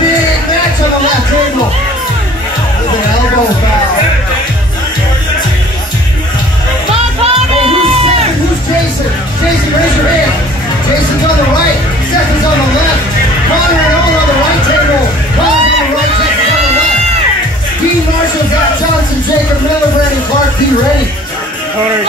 big match on the left table. With an elbow foul. Hey, who's second? Jason? Raise your hand. Jason's on the right. Stefan's on the left. Connor and Owen on the right table. Connor's on the right. Jason's on the left. Dean Marshall, Zach Johnson, Jacob Miller, Brandon Clark, be ready. Connor, it.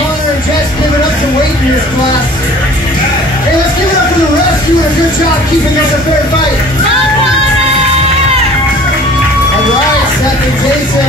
Connor and Jess giving up some weight in this class. Let's give it up for the refs doing a good job keeping this a fair fight. All right, Seth and Jason.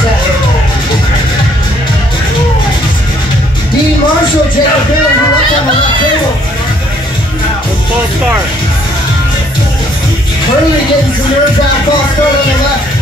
Seth. Dean Marshall, Jacob Miller, who left on the left table. False start. Hurley getting some nerves out, false start on the left.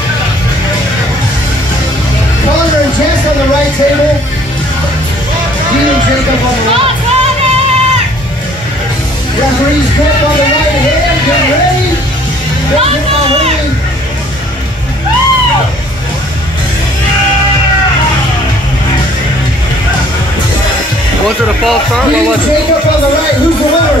Was it a false start? What was it? Jacob on the right. Who's the winner?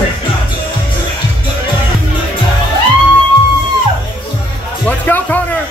Let's go, Connor.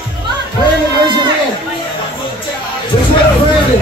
Brandon, raise your hand. Which one, Brandon?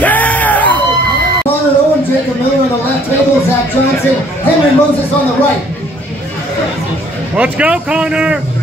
Yeah! Connor Owen, Jacob Miller on the left table, Zach Johnson, Henry Moses on the right. Let's go, Connor.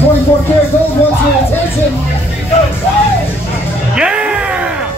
24 karat gold wants your attention. Yeah!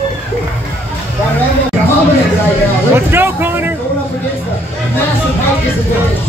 Dominant right now. Let's go, Connor. Going up against a massive height disadvantage.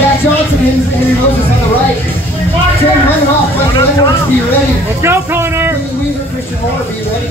Zach Johnson, Henry, Henry Moses on the right. Tim running off, Wes Edwards, be ready. Let's go, Connor. Billy Weaver, Christian Moore, be ready.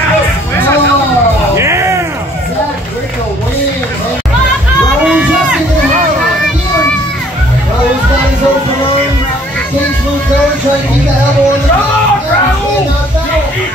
Oh, Yeah! Zach with the win. Justin Raul's got his open move to keep that elbow on the Come on, Raul!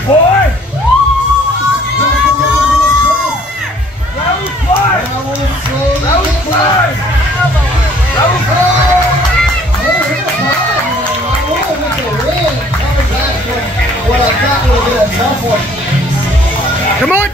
Boy! Raul's fly! Raul's fly! What I thought would a tough one. Come on,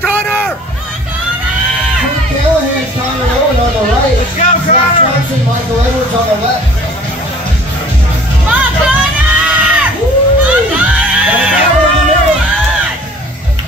on the right. Let's go, Connor! Johnson, Michael Edwards on the left.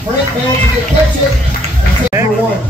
Frank manages to catch it and take for one.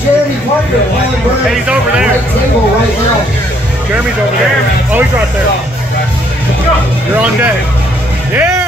Jeremy Parker, Colin Burns. Hey, he's over there. Right table right now. Jeremy's over there. Oh, he's right there. You're on deck. Yeah!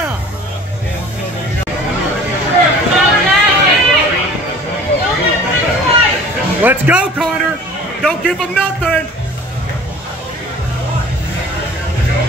Let's go, Connor! Don't give him nothing!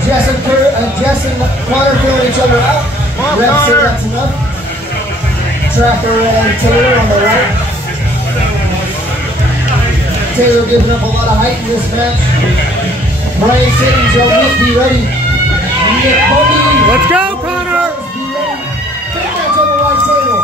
Jess and, Cur- uh, Jess and Connor filling each other out. on, Ref Connor. that's enough. Traxler and Taylor on the right. Taylor giving up a lot of height in this match. Brian Sitton, Joe Meek, be ready. Nick Bobby. Let's go, Connor! Be ready. Big match on the right table.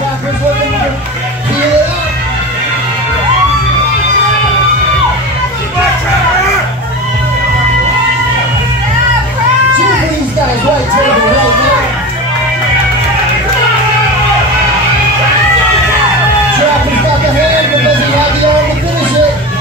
Traxler's looking to feel it out.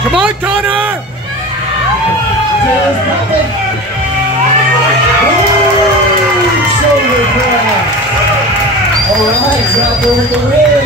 Come on, Connor! Taylor's press. All right, the win.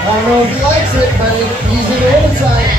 I don't know if he likes it, but he's in the inside.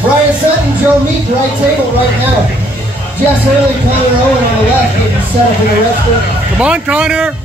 Brian Sutton, Joe Meek, right table right now. Jess Early, Connor Owen on the left, getting set up in the restaurant. Come on, Connor!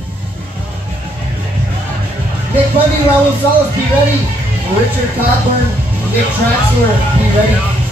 Nick Bundy, Raul Salas, be ready. Richard Coburn, Nick Traxler, be ready.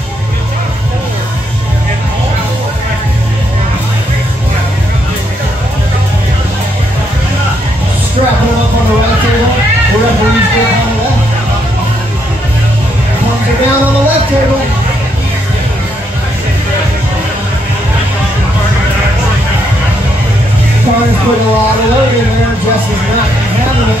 Connor's putting a lot of load in there. Jess is not having it.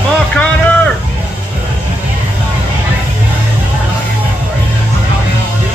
Come on, Connor.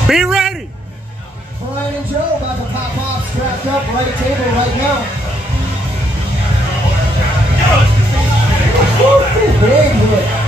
Be ready. Brian and Joe about to pop off, strapped up, right table right now. Big hit.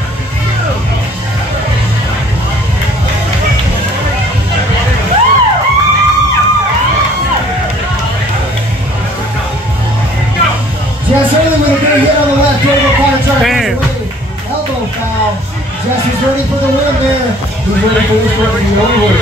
Jess Early with a big hit on the left table, Connor trying to Damn. find the way. Elbow foul. Jess is ready for the win there. He's ready for this one to be over.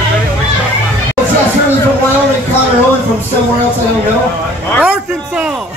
Jess Early from Wyoming, Connor Owen from somewhere else I don't know. Arkansas.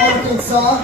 Arkansas.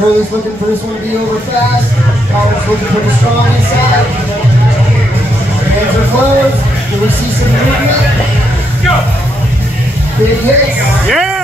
Hurley's looking for this one to be over fast. Connor's looking for the strong inside. Hands are closed. Do we see some movement? Go! Big hits. Yeah.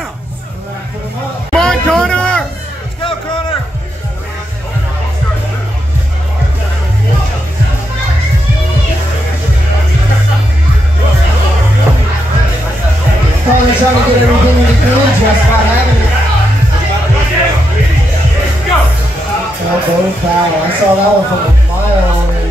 Saw that one from a mile away.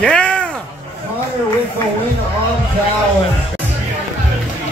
Yeah. Connor with the win on Fallon.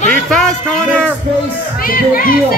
Be fast, Big Connor. space, it's a big deal.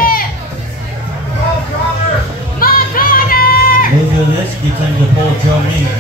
Losing this gets him to pull Joe Meek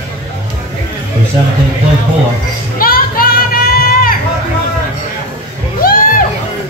for 17 play pull-ups.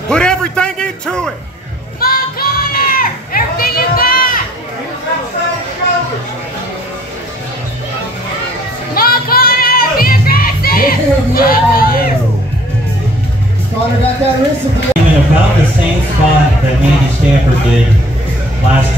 Put everything into it. Connor got that about the same spot that Andy Stafford did last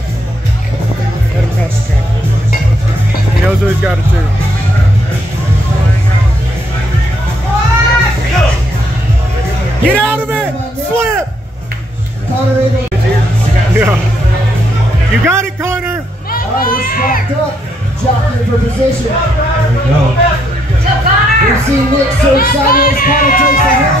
for position. There we go. Go, Connor! We've seen Nick so sideways, Connor takes the hand.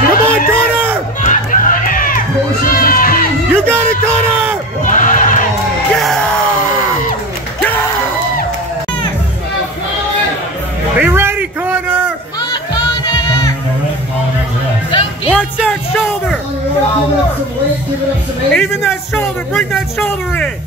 Come on, Connor. Patience is key. You got it, Connor. Yeah! Yeah! Be ready, Connor. Come on, Connor! On the right, calling on the left. Don't get Watch that shoulder. Even that shoulder. Bring that shoulder in.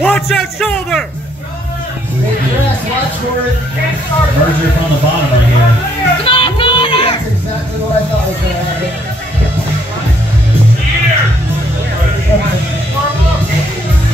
Watch that shoulder. Watch for it. Berger from the bottom right here. Come on, Connor! That's exactly what I thought was going to happen.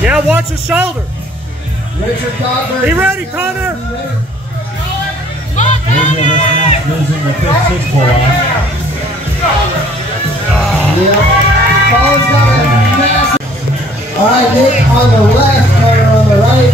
Yeah, watch the shoulder. Richard Cogburn. Be ready, Connor. Losing the fifth six pull-off. Yep. Colin's got a massive. All right, Nick on the left, Connor on the right.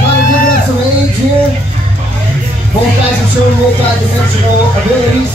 Connor giving up some age here. Both guys have shown multi-dimensional abilities.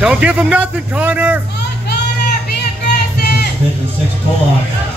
Don't give him nothing, Connor. Come on, Connor! Be aggressive! Spitting six pull-off.